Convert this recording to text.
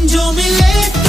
Come join me late.